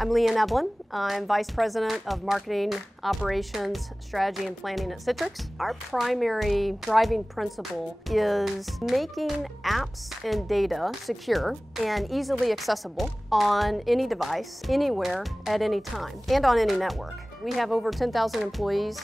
I'm Leanne Eblin. I'm Vice President of Marketing, Operations, Strategy, and Planning at Citrix. Our primary driving principle is making apps and data secure and easily accessible on any device, anywhere, at any time, and on any network. We have over 10,000 employees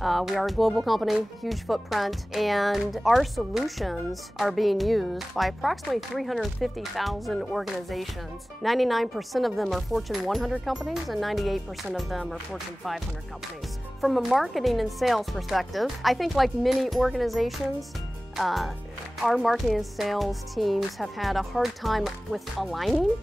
uh, we are a global company, huge footprint, and our solutions are being used by approximately 350,000 organizations. 99% of them are Fortune 100 companies and 98% of them are Fortune 500 companies. From a marketing and sales perspective, I think like many organizations, uh, our marketing and sales teams have had a hard time with aligning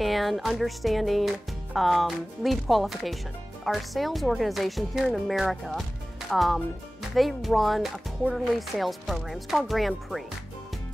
and understanding um, lead qualification. Our sales organization here in America um, they run a quarterly sales program. It's called Grand Prix.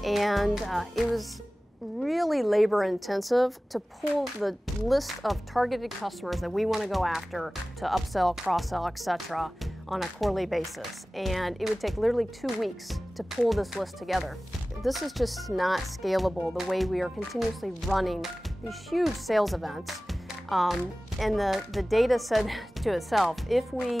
And uh, it was really labor intensive to pull the list of targeted customers that we want to go after to upsell, cross-sell, etc. on a quarterly basis. And it would take literally two weeks to pull this list together. This is just not scalable the way we are continuously running these huge sales events. Um, and the, the data said to itself, if we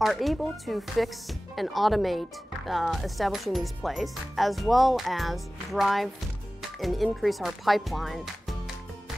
are able to fix and automate uh, establishing these plays, as well as drive and increase our pipeline,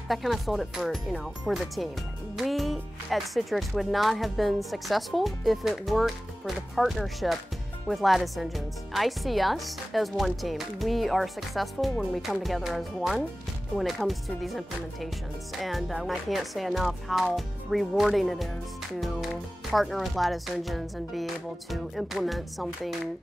that kind of sold it for, you know, for the team. We at Citrix would not have been successful if it weren't for the partnership with Lattice Engines. I see us as one team. We are successful when we come together as one when it comes to these implementations. And uh, I can't say enough how rewarding it is to partner with Lattice Engines and be able to implement something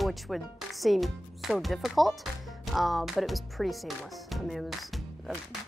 which would seem so difficult, uh, but it was pretty seamless. I mean, it was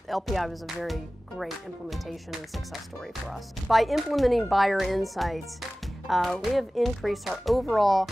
LPI was a very great implementation and success story for us. By implementing buyer insights, uh, we have increased our overall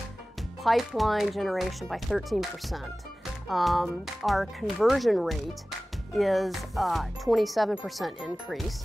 pipeline generation by 13%. Um, our conversion rate is a 27% uh, increase.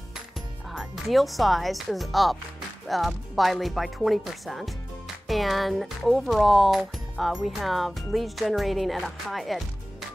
Uh, deal size is up uh, by lead by 20%. And overall, uh, we have leads generating at a high, at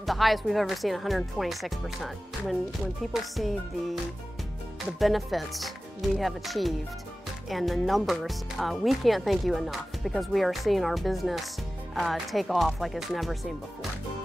the highest we've ever seen, 126%. When, when people see the, the benefits we have achieved and the numbers, uh, we can't thank you enough because we are seeing our business uh, take off like it's never seen before.